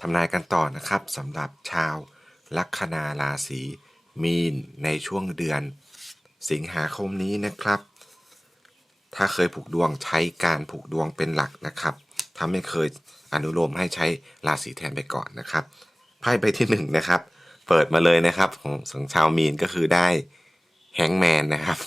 ทำนายกันต่อนะครับสำหรับชาวลัคนาราศีมีนในช่วงเดือน สิงหาคมนี้นะครับ ถ้าเคยผูกดวงใช้การผูกดวงเป็นหลักนะครับ ถ้าไม่เคยอนุโลมให้ใช้ราศีแทนไปก่อนนะครับไพ่ใบที่หนึ่งนะครับ เปิดมาเลยนะครับของของชาวมีนก็คือได้แฮงแมนนะครับ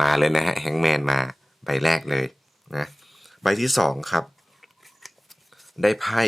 มาเลยนะฮะแฮงแมนมาใบแรกเลยนะใบที่สองครับ ได้ไพ่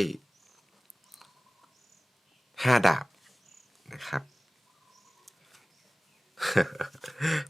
ห้าดาบนะครับ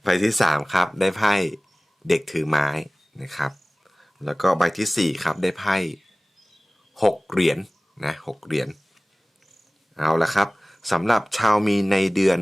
ใบที่สามครับได้ไพ่เด็กถือไม้นะครับ แล้วก็ใบที่สี่ครับได้ไพ่หกเหรียญนะหกเหรียญเอาละครับสำหรับชาวมีในเดือน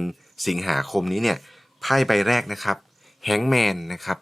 สิงหาคมนี้เนี่ยไพ่ใบแรกนะครับแฮงแมนนะครับ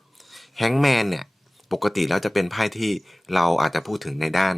แฮงแมนเนี่ยปกติแล้วจะเป็นไพ่ที่เราอาจจะพูดถึงในด้าน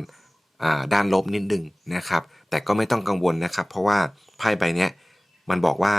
ด้านลบนิดนึงนะครับ แต่ก็ไม่ต้องกังวลนะครับ เพราะว่าไพ่ใบนี้มันบอกว่า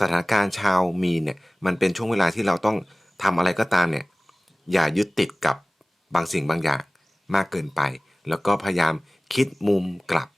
สถานการณ์ชาวมีนเนี่ยมันเป็นช่วงเวลาที่เราต้องทำอะไรก็ตามเนี่ยอย่ายึดติดกับบางสิ่งบางอย่างมากเกินไป แล้วก็พยายามคิดมุมกลับ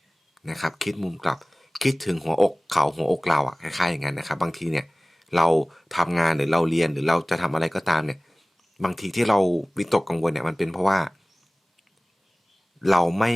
นะครับคิดมุมกลับ คิดถึงหัวอกเขาหัวอกเราอะคล้ายๆอย่างนั้นนะครับ บางทีเนี่ยเราทำงานหรือเราเรียนหรือเราจะทำอะไรก็ตามเนี่ยบางทีที่เราวิตกกังวลเนี่ยมันเป็นเพราะว่า เราไม่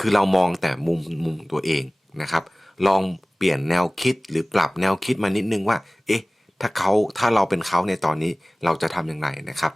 คือเรามองแต่มุมมุมตัวเองนะครับ ลองเปลี่ยนแนวคิดหรือปรับแนวคิดมานิดนึงว่า เอ๊ะ ถ้าเขาถ้าเราเป็นเขาในตอนนี้เราจะทำอย่างไรนะครับ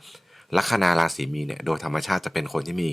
ลัคนาราศีมีเนี่ยโดยธรรมชาติจะเป็นคนที่มี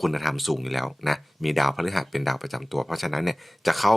คุณธรรมสูงอยู่แล้วนะ มีดาวพฤหัสเป็นดาวประจำตัว เพราะฉะนั้นเนี่ยจะเข้า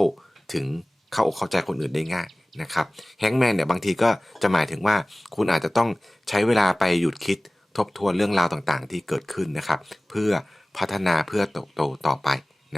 ถึงเข้าอกเข้าใจคนอื่นได้ง่ายนะครับแฮงแมนเนี่ยบางทีก็จะหมายถึงว่าคุณอาจจะต้องใช้เวลาไปหยุดคิดทบทวนเรื่องราวต่างๆ ที่เกิดขึ้นนะครับ เพื่อพัฒนาเพื่อโตโตต่อไป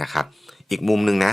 นะครับ อีกมุมหนึ่งนะ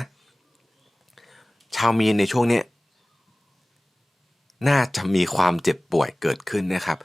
ชาวมีนในช่วงนี้น่าจะมีความเจ็บป่วยเกิดขึ้นนะครับ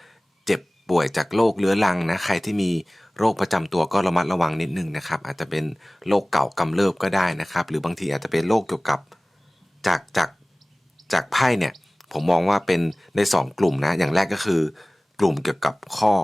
เจ็บป่วยจากโรคเรื้อรังนะ ใครที่มีโรคประจำตัวก็ระมัดระวังนิดนึงนะครับ อาจจะเป็นโรคเก่ากำเริบก็ได้นะครับ หรือบางทีอาจจะเป็นโรคเกี่ยวกับจากจากจากไพ่เนี่ยผมมองว่าเป็นในสองกลุ่มนะ อย่างแรกก็คือกลุ่มเกี่ยวกับข้อ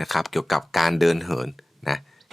นะครับ เกี่ยวกับการเดินเหิน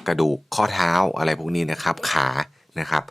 กระดูกข้อเท้าอะไรพวกนี้นะครับขานะครับ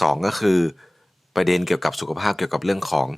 สองก็คือประเด็นเกี่ยวกับสุขภาพเกี่ยวกับเรื่องของ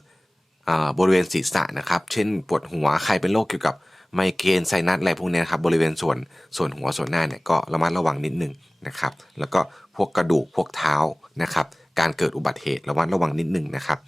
อบริเวณศีรษะนะครับ เช่นปวดหัวใครเป็นโรคเกี่ยวกับไมเกรนไซนัสอะไรพวกนี้นะครับบริเวณส่วนส่วนหัวส่วนหน้าเนี่ยก็ระมัดระวังนิดนึงนะครับแล้วก็พวกกระดูกพวกเท้านะครับการเกิดอุบัติเหตุระมัดระวังนิดนึงนะครับ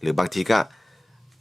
หรือบางทีก็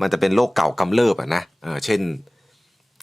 มันจะเป็นโรคเก่ากำเริบอะนะเออเช่น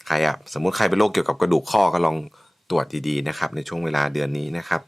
ใครอะสมมุติใครเป็นโรคเกี่ยวกับกระดูกข้อก็ลอง ตรวจดีๆนะครับในช่วงเวลาเดือนนี้นะครับ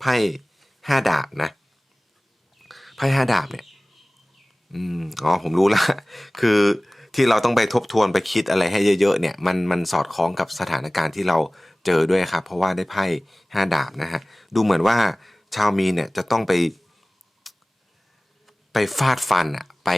ไพ่ห้าดาบนะไพ่ห้าดาบเนี่ยอืมอ๋อผมรู้ล้วคือที่เราต้องไปทบทวนไปคิดอะไรให้เยอะๆเนี่ยมันมันสอดคล้องกับสถานการณ์ที่เราเจอด้วยครับ เพราะว่าได้ไพ่ห้าดาบนะฮะดูเหมือนว่าชาวมีเนี่ยจะต้องไป ไปฟาดฟันอะไป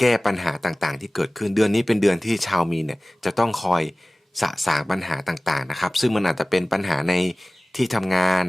แก้ปัญหาต่างๆ ที่เกิดขึ้นเดือนนี้เป็นเดือนที่ชาวมีเนี่ยจะต้องคอย สะสางปัญหาต่างๆนะครับ ซึ่งมันอาจจะเป็นปัญหาในที่ทำงาน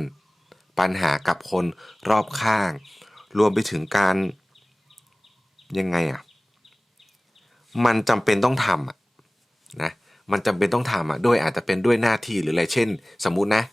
ปัญหากับคนรอบข้าง รวมไปถึงการยังไงอะมันจำเป็นต้องทำอะนะมันจำเป็นต้องทำอะด้วยอาจจะเป็นด้วยหน้าที่หรืออะไรเช่น สมมุตินะ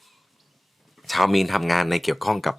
ชาวมีนทำงานในเกี่ยวข้องกับ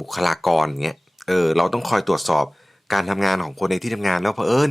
บุคลากรเงี้ยเออเราต้องคอยตรวจสอบการทำงานของคนในที่ทำงานแล้วเผอิญ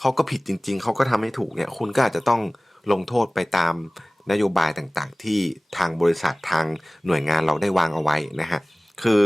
เขาก็ผิดจริง ๆ เขาก็ทำให้ถูกเนี่ย คุณก็อาจจะต้องลงโทษไปตามนโยบายต่างๆ ที่ทางบริษัททางหน่วยงานเราได้วางเอาไว้นะฮะ คือ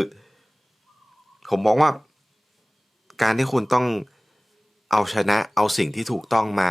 ผมมองว่า การที่คุณต้องเอาชนะเอาสิ่งที่ถูกต้องมา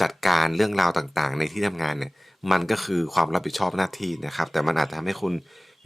จัดการเรื่องราวต่างๆ ในที่ทำงานเนี่ย มันก็คือความรับผิดชอบหน้าที่นะครับ แต่มันอาจจะทำให้คุณ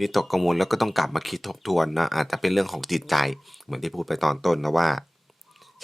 วิตกกังวลแล้วก็ต้องกลับมาคิดทบทวนนะอาจจะเป็นเรื่องของจิตใจ เหมือนที่พูดไปตอนต้นนะว่า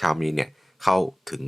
ชาวมีเนี่ย เข้าถึง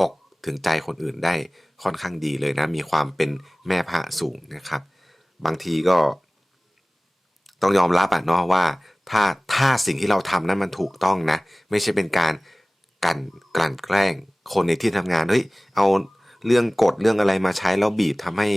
อกถึงใจคนอื่นได้ค่อนข้างดีเลยนะ มีความเป็นแม่พระสูงนะครับ บางทีก็ ต้องยอมรับอะเนาะว่า ถ้าถ้าสิ่งที่เราทำนั้นมันถูกต้องนะ ไม่ใช่เป็นการกันกลั่นแกล้ง คนในที่ทำงานเฮ้ยเอาเรื่องกฎเรื่องอะไรมาใช้แล้วบีบทำให้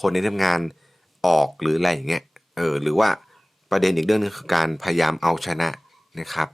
คนในที่ทำงานออกหรืออะไรอย่างเงี้ยเออหรือว่าประเด็นอีกเรื่องหนึงคือการพยายามเอาชนะนะครับ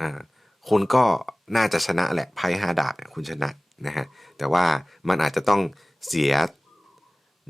อ่า คุณก็น่าจะชนะแหละไพ่ห้าดาบเนี่ยคุณชนะนะฮะแต่ว่ามันอาจจะต้องเสีย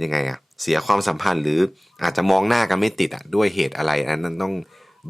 ยังไงอะเสียความสัมพันธ์หรืออาจจะมองหน้ากันไม่ติดอะด้วยเหตุอะไรอันนั้นต้อง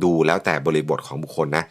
ดูแล้วแต่บริบทของบุคคลนะ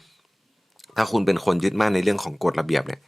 ถ้าคุณเป็นคนยึดมั่นในเรื่องของกฎระเบียบเนี่ย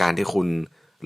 การที่คุณ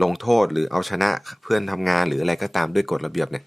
ลงโทษหรือเอาชนะเพื่อนทำงานหรืออะไรก็ตามด้วยกฎระเบียบเนี่ย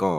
ก็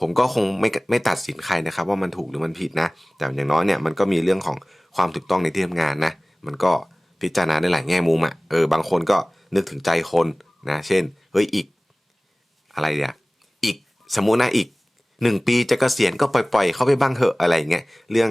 ผมก็คงไม่ไม่ตัดสินใครนะครับ ว่ามันถูกหรือมันผิดนะ แต่อย่างน้อยเนี่ยมันก็มีเรื่องของความถูกต้องในที่ทำงานนะ มันก็พิจารณาได้หลายแง่มุมอะ่ะเออบางคนก็นึกถึงใจคนนะเช่นเฮ้ยอีกอะไรเนี่ยอีกสมมุตินะอีกหนึ่งปีจะเกษียณก็ปล่อยๆ เข้าไปบ้างเถอะอะไรเงี้ยเรื่อง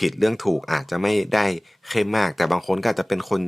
ผิดเรื่องถูกอาจจะไม่ได้เข้มมาก แต่บางคนก็อาจจะเป็นคน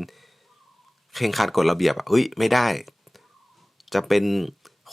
เคร่งครัดกฎระเบียบอะเฮ้ยไม่ได้ จะเป็น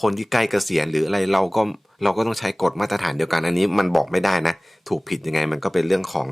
คนที่ใกล้เกษียณหรืออะไรเราก็เราก็ต้องใช้กฎมาตรฐานเดียวกันอันนี้มันบอกไม่ได้นะ ถูกผิดยังไงมันก็เป็นเรื่องของ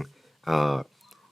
เออ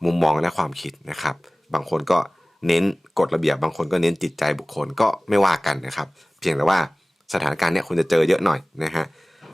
มุมมองและความคิดนะครับ บางคนก็เน้นกฎระเบียบบางคนก็เน้นจิตใจบุคคลก็ไม่ว่ากันนะครับ เพียงแต่ว่าสถานการณ์เนี้ยคุณจะเจอเยอะหน่อยนะฮะ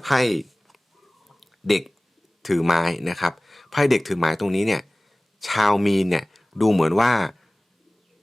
ไพ่เด็กถือไม้นะครับไพ่เด็กถือไม้ตรงนี้เนี่ยชาวมีนเนี่ยดูเหมือนว่า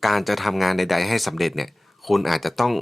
การจะทำงานใด ๆ ให้สำเร็จเนี่ยคุณอาจจะต้อง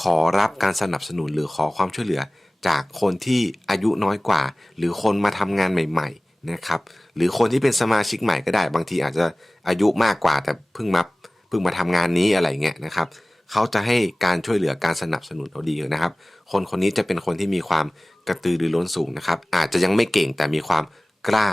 ขอรับการสนับสนุนหรือขอความช่วยเหลือ จากคนที่อายุน้อยกว่า หรือคนมาทำงานใหม่ ๆนะครับ รือคนที่เป็นสมาชิกใหม่ก็ได้ บางทีอาจจะอายุมากกว่าแต่เพิ่งมาเพิ่งมาทำงานนี้อะไรเงี้ยนะครับเขาจะให้การช่วยเหลือการสนับสนุนเราดีนะครับ คนคนนี้จะเป็นคนที่มีความกระตือรือร้นสูงนะครับ อาจจะยังไม่เก่งแต่มีความกล้า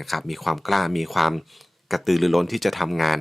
นะครับ มีความกล้ามีความกระตือรือร้นที่จะทำงาน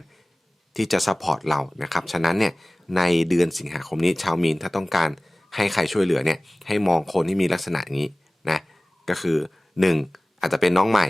ที่จะซัพพอร์ตเรานะครับ ฉะนั้นเนี่ยในเดือนสิงหาคมนี้ชาวมีนถ้าต้องการให้ใครช่วยเหลือเนี่ยให้มองคนที่มีลักษณะนี้นะก็คือ 1. อาจจะเป็นน้องใหม่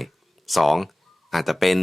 2. อาจจะเป็น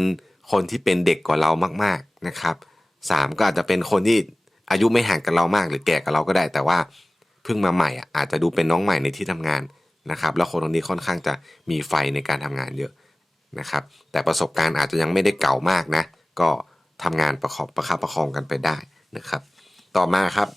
คนที่เป็นเด็กกว่าเรามากๆนะครับ 3. ก็อาจจะเป็นคนที่อายุไม่ห่างกับเรามาก หรือแก่กับเราก็ได้ แต่ว่าเพิ่งมาใหม่อะอาจจะดูเป็นน้องใหม่ในที่ทำงานนะครับ แล้วคนตรงนี้ค่อนข้างจะมีไฟในการทำงานเยอะนะครับ แต่ประสบการณ์อาจจะยังไม่ได้เก่ามากนะ ก็ทำงานประคอบประคับประคองกันไปได้นะครับ ต่อมาครับ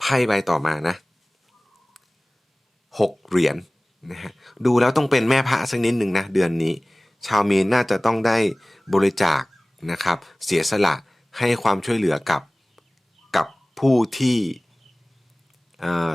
ไพ่ใบต่อมานะหกเหรียญ นะฮะดูแล้วต้องเป็นแม่พระสักนิดหนึ่งนะเดือนนี้ ชาวมีนน่าจะต้องได้บริจาคนะครับ เสียสละให้ความช่วยเหลือกับกับผู้ที่เอ่อ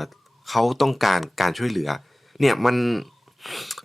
เขาต้องการการช่วยเหลือเนี่ยมัน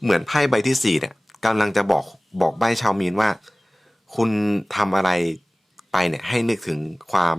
เหมือนไพ่ใบที่สี่เนี่ยกำลังจะบอกบอกใบชาวมีนว่า คุณทำอะไรไปเนี่ยให้นึกถึงความ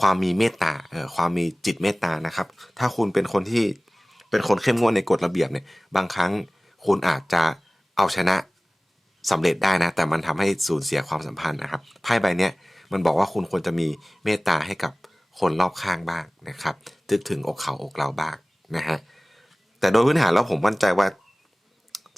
ความมีเมตตาเออความมีจิตเมตตานะครับ ถ้าคุณเป็นคนที่ เป็นคนเข้มงวดในกฎระเบียบเนี่ย บางครั้งคุณอาจจะเอาชนะสำเร็จได้นะ แต่มันทำให้สูญเสียความสัมพันธ์นะครับไพ่ใบเนี้ยมันบอกว่าคุณควรจะมีเมตตาให้กับคนรอบข้างบ้างนะครับนึกถึงอกเขาอกเราบ้างนะฮะแต่โดยพื้นฐานแล้วผมมั่นใจว่า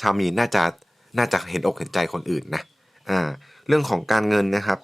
ชาวมีนน่าจะน่าจะเห็นอกเห็นใจคนอื่นนะอ่าเรื่องของการเงินนะครับ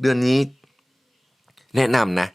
เดือนนี้แนะนำนะ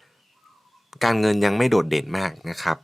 การเงินยังไม่โดดเด่นมากนะครับ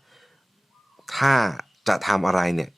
ถ้าจะทำอะไรเนี่ย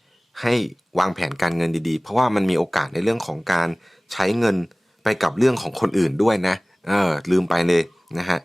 ให้วางแผนการเงินดีๆ เพราะว่ามันมีโอกาสในเรื่องของการใช้เงินไปกับเรื่องของคนอื่นด้วยนะ เออลืมไปเลยนะฮะ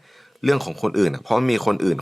เรื่องของคนอื่นอะเพราะมีคนอื่น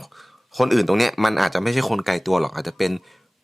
คนอื่นตรงเนี้ยมันอาจจะไม่ใช่คนไกลตัวหรอกอาจจะเป็น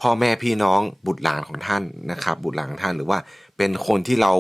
พ่อแม่พี่น้องบุตรหลานของท่านนะครับ บุตรหลานของท่านหรือว่าเป็นคนที่เรา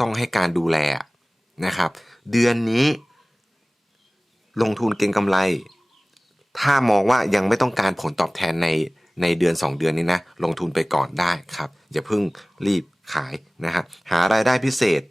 ต้องให้การดูแลนะครับ เดือนนี้ ลงทุนเก็งกำไร ถ้ามองว่ายังไม่ต้องการผลตอบแทนใน ในเดือน 2 เดือนนี้นะลงทุนไปก่อนได้ครับ อย่าเพิ่งรีบขายนะครับหารายได้พิเศษ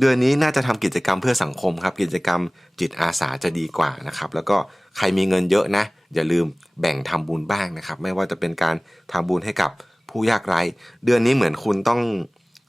เดือนนี้น่าจะทำกิจกรรมเพื่อสังคมครับ กิจกรรมจิตอาสาจะดีกว่านะครับ แล้วก็ใครมีเงินเยอะนะ อย่าลืมแบ่งทำบุญบ้างนะครับ ไม่ว่าจะเป็นการทำบุญให้กับผู้ยากไร้ เดือนนี้เหมือนคุณต้อง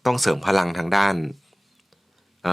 ต้องเสริมพลังทางด้านเ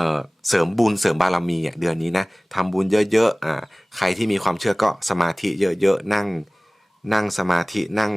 เสริมบุญเสริมบารมีเดือนนี้นะทำบุญเยอะๆอ่าใครที่มีความเชื่อก็สมาธิเยอะๆนั่ง นั่งสมาธินั่ง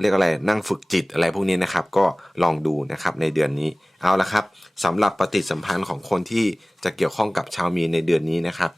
เรียกอะไรนั่งฝึกจิตอะไรพวกนี้นะครับ ก็ลองดูนะครับในเดือนนี้เอาละครับสำหรับปฏิสัมพันธ์ของคนที่จะเกี่ยวข้องกับชาวมีในเดือนนี้นะครับ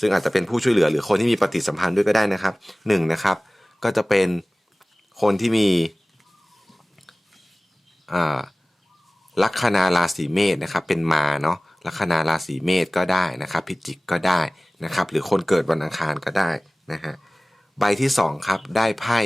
ซึ่งอาจจะเป็นผู้ช่วยเหลือหรือคนที่มีปฏิสัมพันธ์ด้วยก็ได้นะครับหนึ่งนะครับ ก็จะเป็นคนที่มีลัคนาราศีเมษนะครับ เป็นมาเนาะลัคนาราศีเมษก็ได้นะครับ พิจิกก็ได้นะครับ หรือคนเกิดวันอังคารก็ได้นะฮะ ใบที่ 2 ครับ ได้ไพ่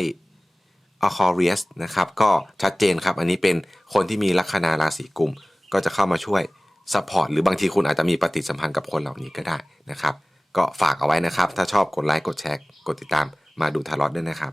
อคอเรียสนะครับ ก็ชัดเจนครับ อันนี้เป็นคนที่มีลัคนาราศีกุม ก็จะเข้ามาช่วยสปอร์ตหรือบางทีคุณอาจจะมีปฏิสัมพันธ์กับคนเหล่านี้ก็ได้นะครับ ก็ฝากเอาไว้นะครับ ถ้าชอบกดไลค์กดแชร์กดติดตามมาดูทารอตด้วยนะครับ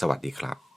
สวัสดีครับ